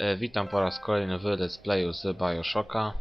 E, witam po raz kolejny w Let's Playu z Bioshocka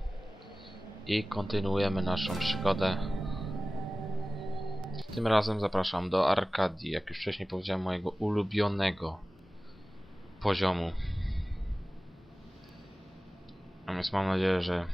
i kontynuujemy naszą przygodę. Tym razem zapraszam do Arkadii, jak już wcześniej powiedziałem, mojego ulubionego poziomu. A mam nadzieję, że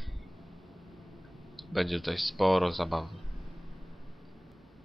będzie tutaj sporo zabawy.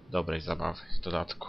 Dobrej zabawy w dodatku.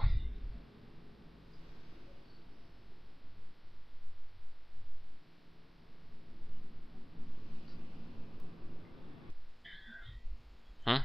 Hmm?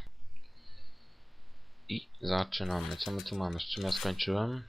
I zaczynamy. Co my tu mamy? Z czym ja skończyłem?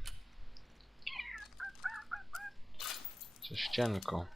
Coś cienko.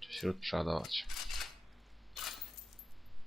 Czy śród przeładować?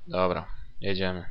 Dobra, jedziemy.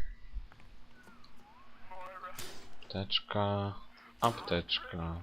Apteczka. Apteczka.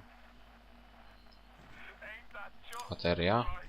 Bateria.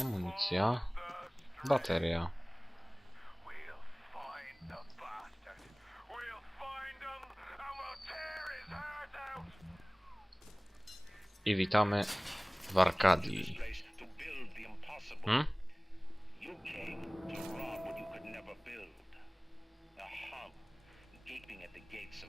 Amunicja. Bateria. I witamy w Arkadii. Hmm?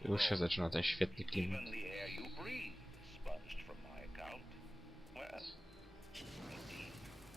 Już się zaczyna ten świetny klimat.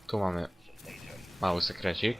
Tu mamy mały sekrecik.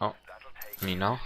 O, Mino,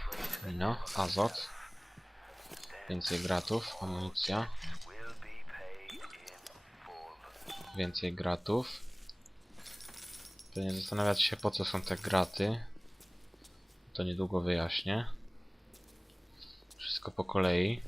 mino, azot. Więcej gratów, amunicja. Więcej gratów. Pewnie zastanawiać się po co są te graty. To niedługo wyjaśnię. Wszystko po kolei.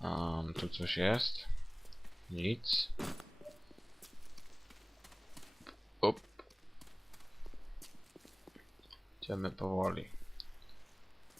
Um, tu coś jest. Nic. Up. Idziemy powoli.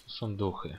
Tu są duchy.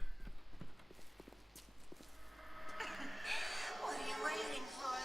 Are you waiting for,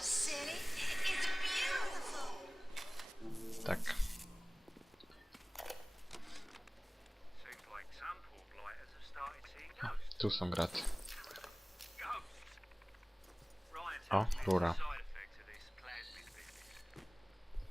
plasmid business.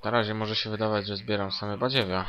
Na razie może się wydawać, że zbieram same badziewia.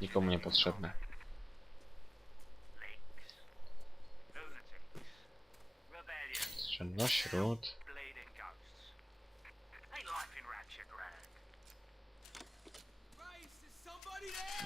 Nikomu niepotrzebne. Leaks. Lunatics. Rebellion. Oszczędność, ród. Bleeding ghosts. Ain't life in Ratchet Grand.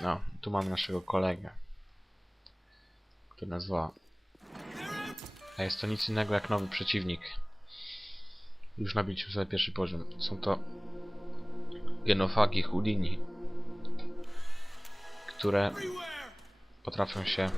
No, tu mamy naszego kolegę. Który nazywa... A jest to nic innego jak nowy przeciwnik. Już nabiliśmy sobie pierwszy poziom. Są to genofagi Houdini, które potrafią się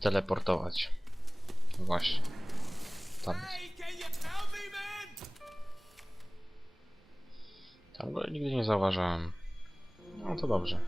teleportować. Właśnie. Tam jest. Tam go nigdy nie zauważyłem. No to dobrze.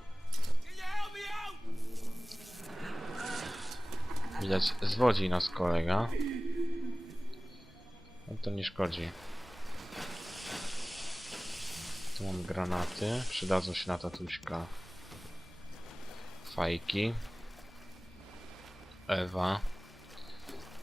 Widać, zwodzi nas kolega. No to nie szkodzi. Tu mam granaty. Przydadzą się na tatuśka. Fajki. Ewa.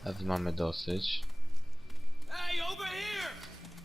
Ewy mamy dosyć.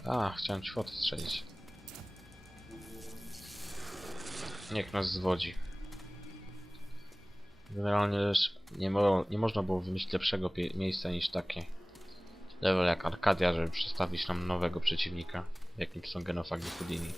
A, chciałem ci fotę strzelić. Niech nas zwodzi. Generalnie też nie, mo nie można było wymyślić lepszego miejsca niż takie level jak Arkadia, żeby przedstawić nam nowego przeciwnika, jakim są genofagi Houdini.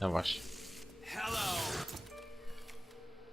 No właśnie.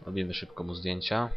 Robimy szybko mu zdjęcia.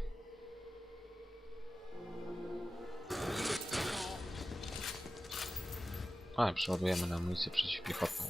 A, przeładujemy na amunicję przeciwpiechotną.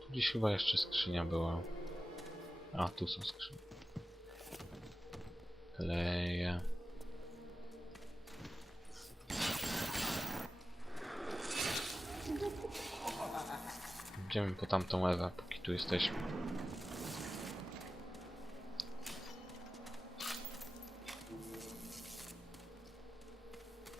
Tu gdzieś chyba jeszcze skrzynia była. A, tu są skrzynie. Kleję. Idziemy po tamtą Ewę, póki tu jesteśmy.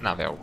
Nawiał.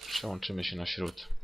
Przełączymy się na śród.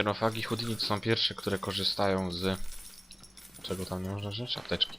Genofagi Houdini to są pierwsze, które korzystają z... Czego tam nie można wziąć? Apteczki.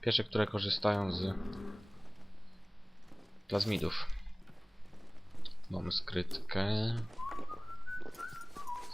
Pierwsze, które korzystają z... Plazmidów. Mamy skrytkę.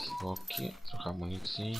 Zwłoki, trochę amunicji.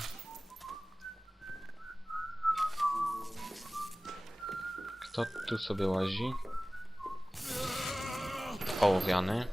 Kto tu sobie łazi? Ołowiany.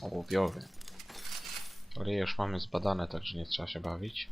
Ołowiowy. Ale już mamy zbadane, także nie trzeba się bawić.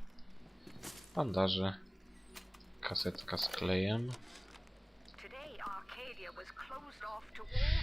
Bandaże. Kasetka z klejem.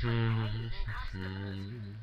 Hmm. Hmm.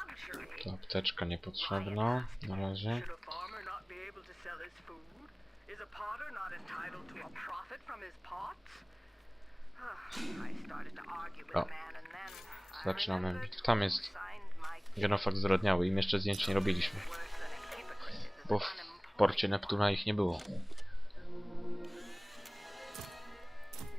Luxury. To apteczka niepotrzebna na razie. Is a potter not entitled to a profit from his pots? I started to argue with O. Zaczynamy. Tam jest Genofakt zrodniały. Im jeszcze zdjęć nie robiliśmy. Bo w porcie Neptuna ich nie było.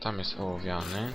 Tam jest ołowiany.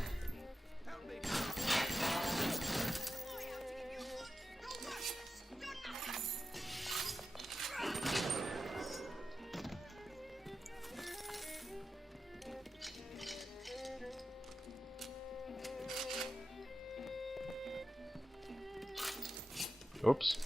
Ups.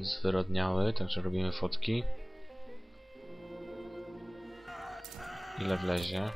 Zwyrodniały, także robimy fotki. Ile wlezie?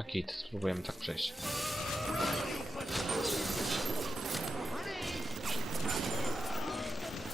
A kit, spróbujemy tak przejść.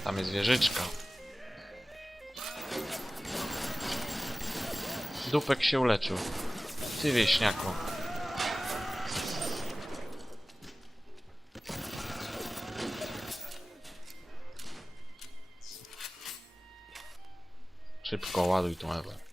Tam jest wieżyczka. Dupek się uleczył. Ty wieśniaku. Szybko ładuj tą Ewę.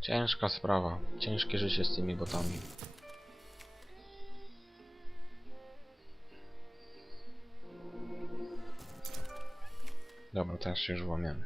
Ciężka sprawa. Ciężkie życie z tymi botami. Dobra, teraz się już łamiemy.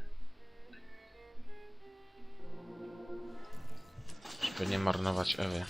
Żeby nie marnować Ewy.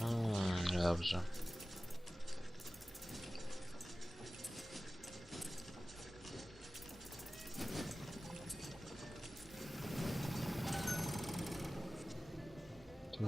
Mm, dobrze.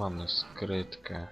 Mamy skrytkę.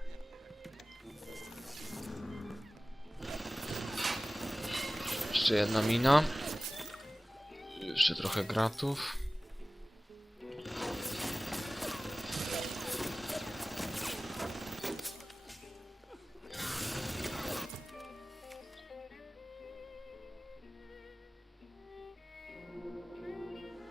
Jeszcze jedna mina. Jeszcze trochę gratów.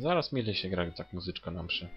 Zaraz mile się gra, tak muzyczka nam przy,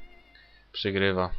przygrywa.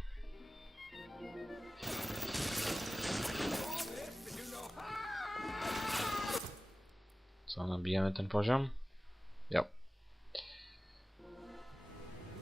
Co, nabijemy ten poziom? Ja.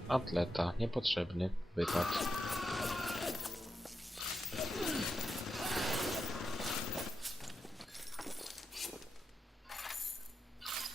Atleta, niepotrzebny, wypad.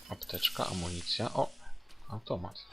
Apteczka, amunicja, o! Automat.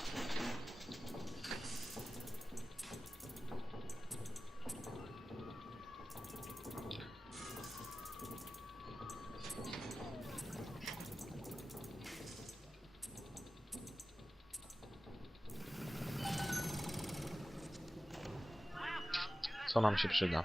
Co nam się przyda?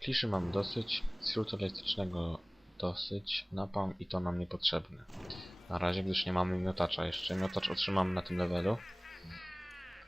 Kliszy mam dosyć. Filtru elektrycznego dosyć. Napalm i to nam niepotrzebne. Na razie, gdyż nie mamy miotacza jeszcze. Miotacz otrzymamy na tym levelu.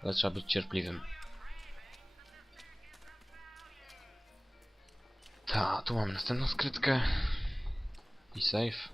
Ale trzeba być cierpliwym. Ta, tu mamy następną skrytkę. I safe.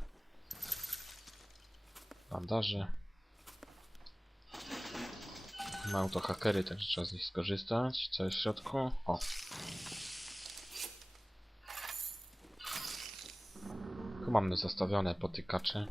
Bandaże. Ma autohakery, także trzeba z nich skorzystać. Co jest w środku? O. Tu mamy zostawione potykacze.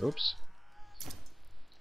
Ups.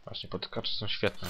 Właśnie potykacze są świetne.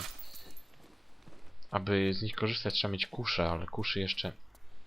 Aby z nich korzystać trzeba mieć kuszę, ale kuszy jeszcze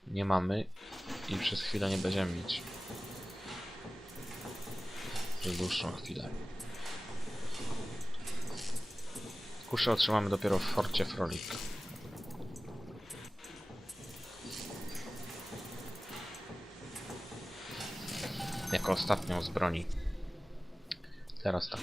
nie mamy i przez chwilę nie będziemy mieć. Przez dłuższą chwilę. Kuszę otrzymamy dopiero w Forcie Frolik. Jako ostatnią z broni. Teraz tak.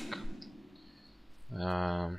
Ehm,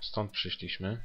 stąd przyszliśmy.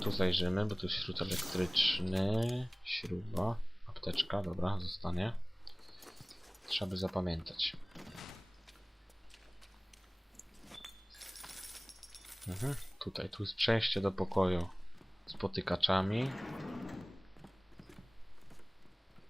Tu zajrzymy, bo tu jest śrut elektryczny. Śruba. Apteczka, dobra, zostanie. Trzeba by zapamiętać. Mhm. Tutaj, tu jest przejście do pokoju z potykaczami.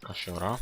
Kasiora.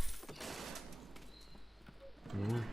Mhm.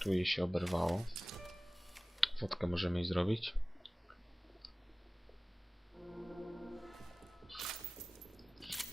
Tu jej się oberwało. Fotkę możemy jej zrobić.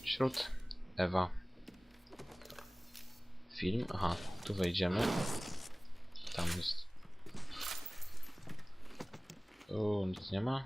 Śród. Ewa. Film. Aha, tu wejdziemy. Tam jest. O, nic nie ma.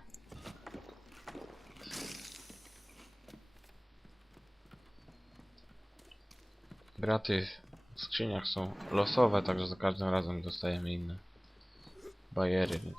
Graty w skrzyniach są losowe, także za każdym razem dostajemy inne bajery, więc...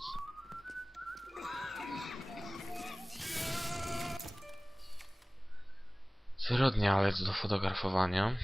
Zwyrodnialec do fotografowania.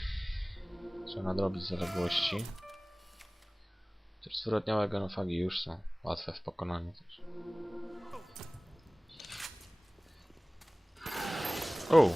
Trzeba nadrobić zaległości. Też zwyrodniałe genofagi już są łatwe w pokonaniu też. O!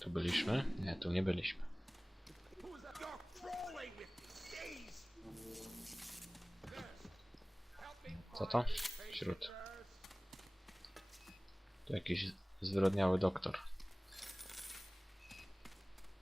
Tu byliśmy? Nie, tu nie byliśmy. Co to? Wśród. Tu jakiś zwyrodniały doktor.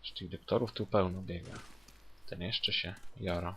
Z tych doktorów tu pełno biega. Ten jeszcze się jara.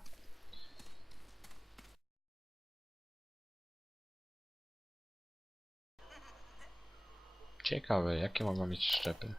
Ciekawe, jakie mogą mieć szczepy.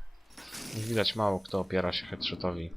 Widać mało kto opiera się headshotowi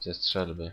ze strzelby.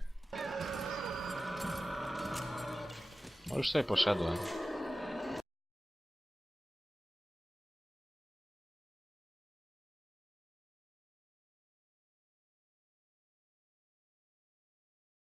No już sobie poszedłem.